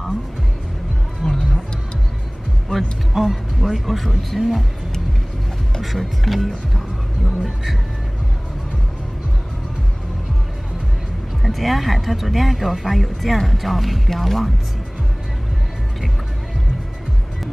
旁。忘了。我哦，我我手机呢？我手机里有的有位置。他今天还，他昨天还给我发邮件了，叫我们不要忘记这个，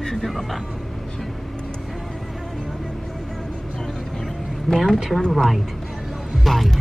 是这个吧？Now turn right. Right.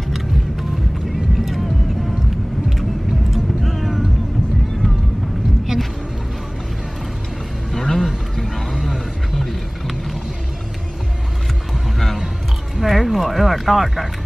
没说，一会儿到这儿说。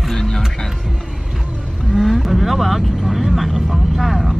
我觉得你要晒死我。嗯，我觉得我要去重新买个防晒了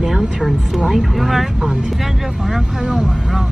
，Now turn slight 因为 onto. 在这防晒快用完了。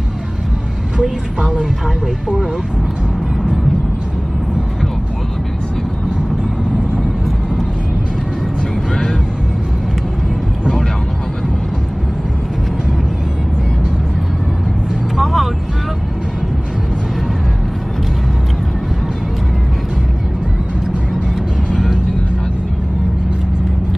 Please follow Highway 40.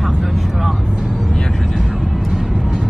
抢着吃了，你也吃鸡翅吗？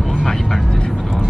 我们买一百鸡翅不得了？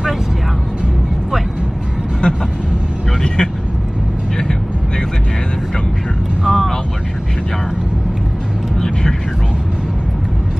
不行，贵。有理。因为那个最便宜的是整翅，啊然后我吃翅尖儿，你吃翅中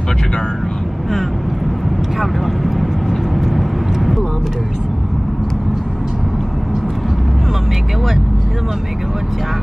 和翅根儿是吧？嗯，差不多。Kilometers. 你怎么没给我？你怎么没给我加？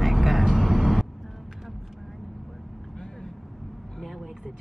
奶盖。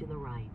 Now exit to the right.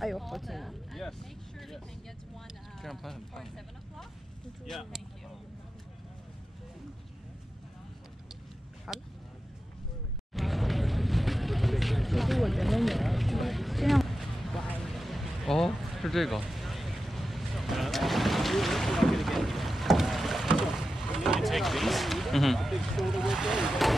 哎呦，好紧啊！这样拍很胖。其实我觉得你这样哦，是这个。嗯哼。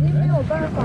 你没有办法，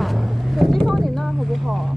手机放你那儿好不好？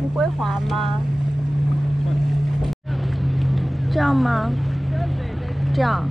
你会滑吗？这样吗？这样，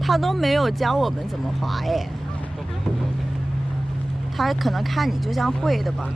他都没有教我们怎么滑哎，他可能看你就像会的吧。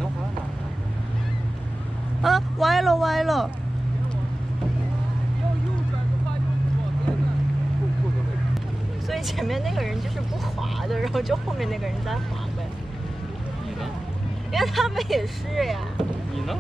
啊，歪了歪了。所以前面那个人就是不滑的，然后就后面那个人在滑呗。你呢？因为他们也是呀，你呢？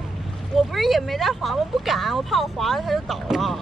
我不是也没在滑吗？不敢，我怕我滑了他就倒了。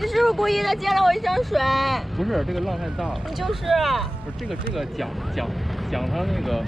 你是不是故意的溅了我一身水？不是，这个浪太大了。你就是。不是这个这个讲讲讲他那个，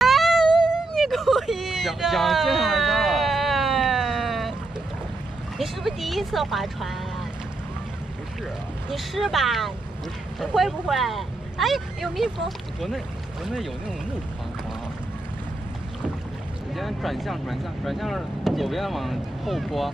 啊，你故意的。你是不是第一次划船啊？不是啊，你是吧？不是。你会不会？哎，有蜜蜂。国内国内有那种木船滑，你先转向转向转向，左边往后拨，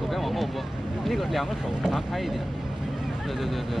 左边往后拨，那个两个手拿开一点，对对对对，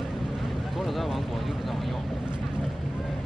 左手再往左，右手再往右，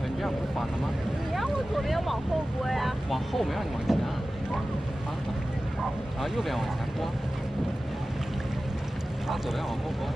哎，你这样不是反了吗？你让我左边往后拨呀。往后没让你往前，啊。啊，然后右边往前拨，啊左边往后拨。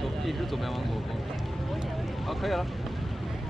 左一直左边往左拨，好，可以了，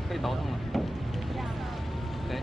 可以倒腾了。对。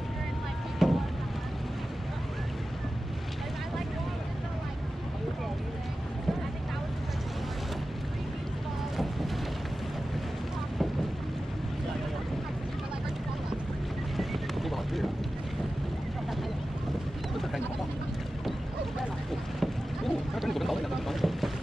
哦，他跟你左边倒一下，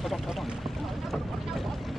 他撞他撞你。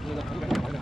对对，右边倒一下。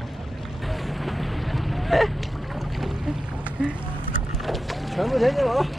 全部前进了啊！哎，我要晕船了。里面有啥？哪儿呢？哦，摩托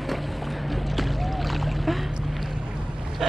艇是不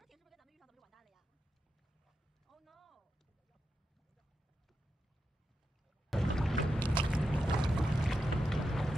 是跟咱们遇上，咱们就完蛋了呀？Oh no！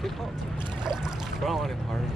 别靠，不让往里爬是吗？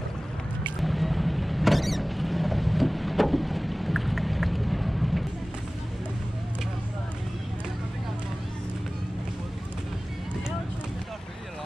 掉水里了，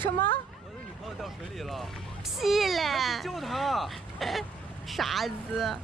什么？我的女朋友掉水里了，屁嘞！救她！傻子。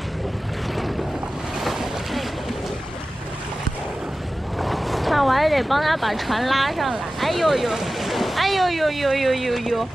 看，我还得帮他把船拉上来。哎呦呦，哎呦呦呦呦呦呦！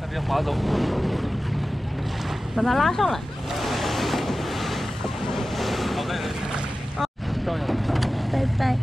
还别划走。把他拉上来。好嘞。照下来。拜拜。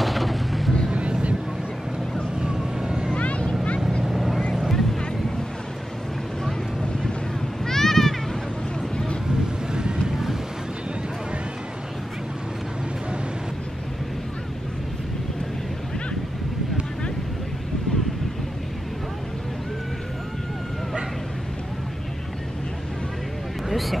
就行。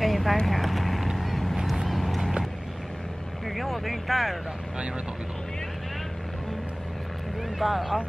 给你发啥？已经我给你带着的，咱一会儿走一走。我给你带了啊。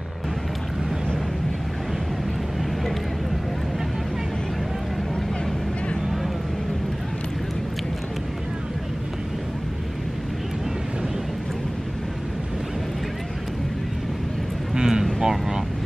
嗯，不好喝。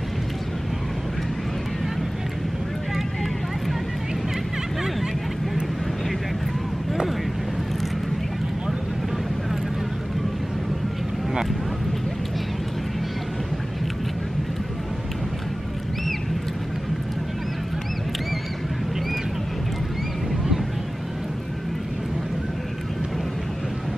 长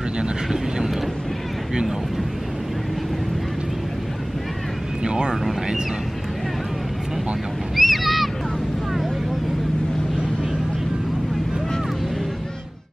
时间的持续性的运动，你偶尔中来一次，疯狂掉发。